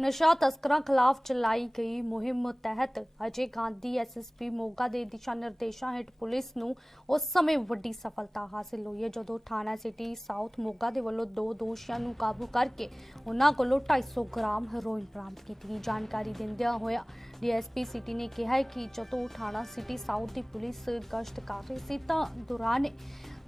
ਨਸ਼ਾ ਤਸਕਰਾਂ ਖਿਲਾਫ ਚਲਾਈ ਗਈ ਮੁਹਿੰਮ ਤਹਿਤ ਅਜੇ ਗਾਂਧੀ ਐਸਐਸਪੀ ਮੋਗਾ ਦੇ ਦਿਸ਼ਾ ਨਿਰਦੇਸ਼ਾਂ ਹੇਠ ਪੁਲਿਸ ਨੂੰ ਉਸ ਸਮੇਂ ਵੱਡੀ ਸਫਲਤਾ ਹਾਸਲ ਹੋਈ ਹੈ, ਜਦੋਂ ਥਾਣਾ ਸਿਟੀ ਸਾਊਥ ਮੋਗਾ ਦੇ ਵੱਲੋਂ ਦੋ ਦੋਸ਼ੀਆਂ ਨੂੰ ਕਾਬੂ ਕਰਕੇ ਉਹਨਾਂ ਕੋਲੋਂ 250 ਗ੍ਰਾਮ ਹੈਰੋਇਨ ਬਰਾਮਦ ਕੀਤੀ ਗਈ। ਜਾਣਕਾਰੀ ਦਿੰਦਿਆਂ ਹੋਇਆ ਡੀਐਸਪੀ ਸਿਟੀ ਨੇ ਕਿਹਾ ਕਿ ਜਦੋਂ ਥਾਣਾ ਸਿਟੀ ਸਾਊਥ ਦੀ ਪੁਲਿਸ ਗਸ਼ਤ ਕਰ ਰਹੀ ਸੀ, ਤਾਂ ਦੌਰਾਨ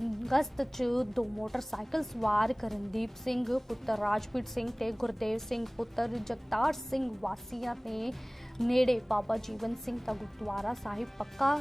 ਗਸਤ 'ਚ ਦੋ ਮੋਟਰਸਾਈਕਲ ਸਵਾਰ ਕਰਨਦੀਪ ਸਿੰਘ, ਪੁੱਤਰ ਰਾਜਪੀਤ ਸਿੰਘ ਤੇ ਗੁਰਦੇਵ ਸਿੰਘ, ਪੁੱਤਰ ਜਗਤਾਰ ਸਿੰਘ ਵਾਸੀਆਂ ਨੇ ਨੇੜੇ ਬਾਬਾ ਜੀਵਨ ਸਿੰਘ ਦਾ ਗੁਰਦੁਆਰਾ ਸਾਹਿਬ, ਪੱਕਾ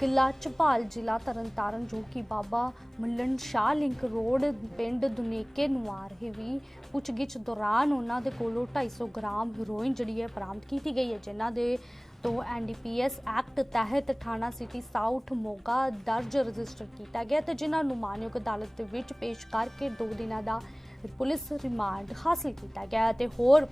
ਕਿਲਾ ਝਪਾਲ ਜ਼ਿਲ੍ਹਾ ਤਰਨਤਾਰਨ, ਜੋ ਕਿ ਬਾਬਾ ਮੱਲਣ ਸ਼ਾਹ ਲਿੰਕ ਰੋਡ, ਪਿੰਡ ਦੁਨੇਕੇ ਨੂੰ ਆ ਰਹੇ ਵੀ। ਪੁੱਛਗਿੱਛ ਦੌਰਾਨ ਉਹਨਾਂ ਦੇ ਕੋਲੋਂ 250 ਗ੍ਰਾਮ ਹੈਰੋਇਨ ਜਿਹੜੀ ਹੈ ਬਰਾਮਦ ਕੀਤੀ ਗਈ ਹੈ, ਜਿਨ੍ਹਾਂ ਦੇ ਤੋਂ ਐਨਡੀਪੀਐਸ ਐਕਟ ਤਹਿਤ ਥਾਣਾ ਸਿਟੀ ਸਾਊਥ ਮੋਗਾ ਦਰਜ ਰਜਿਸਟਰ ਕੀਤਾ ਗਿਆ ਤੇ ਜਿਨ੍ਹਾਂ ਨੂੰ ਮਾਨਯੋਗ ਅਦਾਲਤ ਦੇ ਵਿੱਚ ਪੇਸ਼ ਕਰਕੇ 2 ਦਿਨਾਂ ਦਾ ਪੁਲਿਸ ਰਿਮਾਂਡ ਹਾਸਲ ਕੀਤਾ ਗਿਆ ਤੇ ਹੋਰ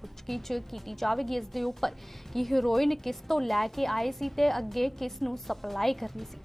ਪੁੱਛਗਿੱਛ ਕੀਤੀ ਜਾਵੇਗੀ ਇਸ ਦੇ ਉੱਪਰ ਕਿ ਹੈਰੋਇਨ ਕਿਸ ਤੋਂ ਲੈ ਕੇ ਆਏ ਸੀ ਤੇ ਅੱਗੇ ਕਿਸ ਨੂੰ ਸਪਲਾਈ ਕਰਨੀ ਸੀ।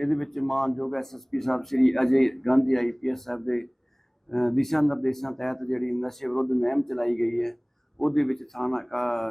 ਇਹਦੇ ਵਿੱਚ ਮਾਨਯੋਗ ਐਸਐਸਪੀ ਸਾਹਿਬ ਸ੍ਰੀ ਅਜੇ ਗਾਂਧੀ ਆਈਪੀਐਸ ਸਾਹਿਬ ਦੇ ਦਿਸ਼ਾ ਨਿਰਦੇਸ਼ਾਂ ਤਹਿਤ ਜਿਹੜੀ ਨਸ਼ੇ ਵਿਰੁੱਧ ਮੁਹਿੰਮ ਚਲਾਈ ਗਈ ਹੈ, ਉਹਦੇ ਵਿੱਚ ਥਾਣਾ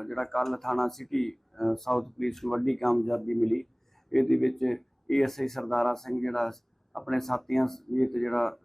ਜਿਹੜਾ ਕੱਲ ਥਾਣਾ ਸਿਟੀ ਸਾਊਥ ਪੁਲਿਸ ਨੂੰ ਵੱਡੀ ਕਾਮਯਾਬੀ ਮਿਲੀ। ਇਹਦੇ ਵਿੱਚ ਏਐਸਆਈ ਸਰਦਾਰਾ ਸਿੰਘ ਜਿਹੜਾ ਆਪਣੇ ਸਾਥੀਆਂ ਸਮੇਤ ਜਿਹੜਾ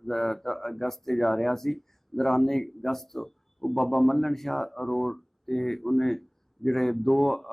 ਅਗਸਤ ਤੇ ਜਾ ਰਿਹਾ ਸੀ। ਦੌਰਾਨੇ ਅਗਸਤ, ਉਹ ਬਾਬਾ ਮੱਲਣ ਸ਼ਾਹ ਰੋਡ ਤੇ ਉਹਨੇ ਜਿਹੜੇ ਦੋ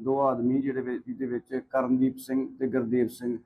ਦੋ ਆਦਮੀ ਜਿਹੜੇ ਜਿਹਦੇ ਵਿੱਚ ਕਰਨਦੀਪ ਸਿੰਘ ਤੇ ਗੁਰਦੇਵ ਸਿੰਘ,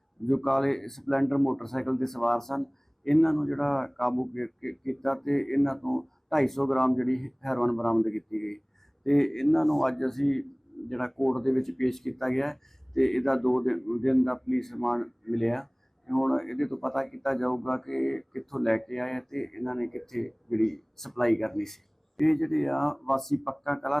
ਜੋ ਕਾਲੇ ਸਪਲੈਂਡਰ ਮੋਟਰਸਾਈਕਲ ਤੇ ਸਵਾਰ ਸਨ। ਇਹਨਾਂ ਨੂੰ ਜਿਹੜਾ ਕਾਬੂ ਕੀਤਾ ਤੇ ਇਹਨਾਂ ਤੋਂ 250 ਗ੍ਰਾਮ ਜਿਹੜੀ ਹੈਰੋਇਨ ਬਰਾਮਦ ਕੀਤੀ ਗਈ। ਤੇ ਇਹਨਾਂ ਨੂੰ ਅੱਜ ਅਸੀਂ ਜਿਹੜਾ ਕੋਰਟ ਦੇ ਵਿੱਚ ਪੇਸ਼ ਕੀਤਾ ਗਿਆ। ਤੇ ਇਹਦਾ 2 ਦਿਨ ਦਾ ਪੁਲਿਸ ਰਿਮਾਂਡ ਮਿਲਿਆ। ਤੇ ਹੁਣ ਇਹਦੇ ਤੋਂ ਪਤਾ ਕੀਤਾ ਜਾਊਗਾ ਕਿ ਕਿੱਥੋਂ ਲੈ ਕੇ ਆਏ ਤੇ ਇਹਨਾਂ ਨੇ ਕਿੱਥੇ ਜਿਹੜੀ ਸਪਲਾਈ ਕਰਨੀ ਸੀ। ਇਹ ਜਿਹੜੇ ਆ ਵਾਸੀ ਪੱਕਾ ਕਲਾ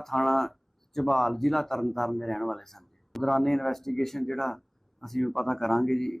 ਥਾਣਾ ਝਬਾਲ ਜ਼ਿਲ੍ਹਾ ਤਰਨਤਾਰਨ ਦੇ ਰਹਿਣ ਵਾਲੇ ਸਨ। ਦੌਰਾਨੇ ਇਨਵੈਸਟੀਗੇਸ਼ਨ ਜਿਹੜਾ ਅਸੀਂ ਪਤਾ ਕਰਾਂਗੇ ਜੀ,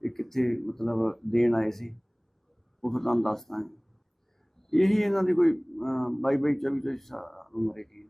ਇਹ ਕਿੱਥੇ ਮਤਲਬ ਦੇਣ ਆਏ ਸੀ, ਉਹ ਤੁਹਾਨੂੰ ਦੱਸ ਦਾਂਗੇ। ਇਹੀ ਇਹਨਾਂ ਦੀ ਕੋਈ 22 22 24 24 ਉਮਰ ਹੈਗੀ